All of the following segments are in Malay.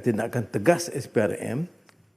tindakan tegas SPRM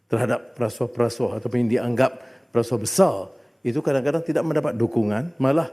terhadap perasuah-perasuah ataupun yang dianggap perasuah besar itu kadang-kadang tidak mendapat dukungan malah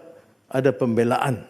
ada pembelaan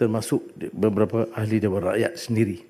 termasuk beberapa ahli Dewan Rakyat sendiri.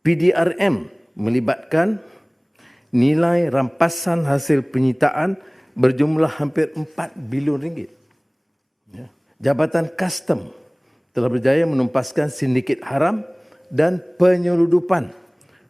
PDRM melibatkan nilai rampasan hasil penyitaan berjumlah hampir 4 bilion ringgit. Ya. Jabatan Custom telah berjaya menumpaskan sindiket haram dan penyeludupan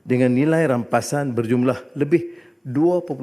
dengan nilai rampasan berjumlah lebih 2.5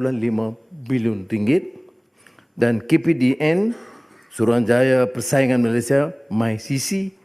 bilion ringgit dan KPDN Suruhanjaya Persaingan Malaysia MyCC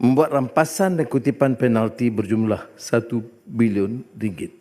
membuat rampasan dan kutipan penalti berjumlah 1 bilion ringgit.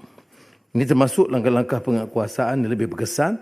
Ini termasuk langkah-langkah penguasaan yang lebih berkesan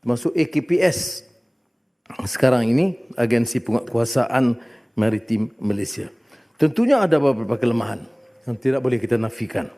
termasuk AKPS sekarang ini agensi penguasaan maritim Malaysia. Tentunya ada beberapa kelemahan yang tidak boleh kita nafikan.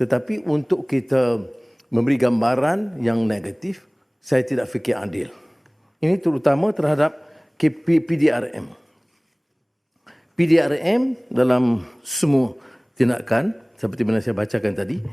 Tetapi untuk kita memberi gambaran yang negatif, saya tidak fikir adil. Ini terutama terhadap PDRM. PDRM dalam semua tindakan, seperti mana saya bacakan tadi,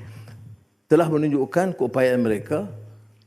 telah menunjukkan keupayaan mereka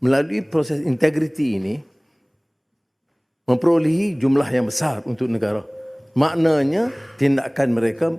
melalui proses integriti ini memperolehi jumlah yang besar untuk negara. Maknanya tindakan mereka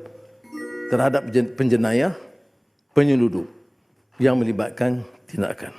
terhadap penjenayah penyelundup yang melibatkan tindakan.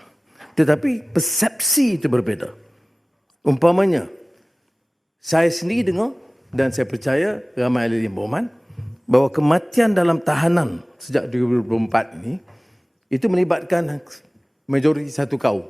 Tetapi persepsi itu berbeza. Umpamanya, saya sendiri dengar dan saya percaya ramai ahli boman bahawa kematian dalam tahanan sejak 2024 ini itu melibatkan majoriti satu kaum.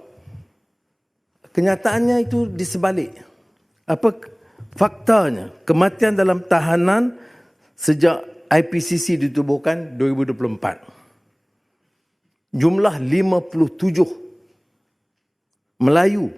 Kenyataannya itu disebalik. Apa faktanya? Kematian dalam tahanan sejak IPCC ditubuhkan 2024 jumlah 57 Melayu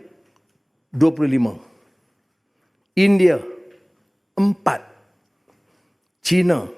25 India 4 China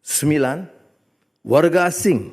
9 warga asing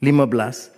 15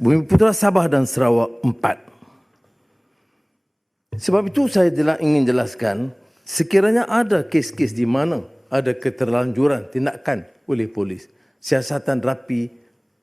Bumi Putra Sabah dan Sarawak 4 sebab itu saya ingin jelaskan sekiranya ada kes-kes di mana ada keterlanjuran tindakan oleh polis siasatan rapi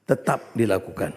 tetap dilakukan.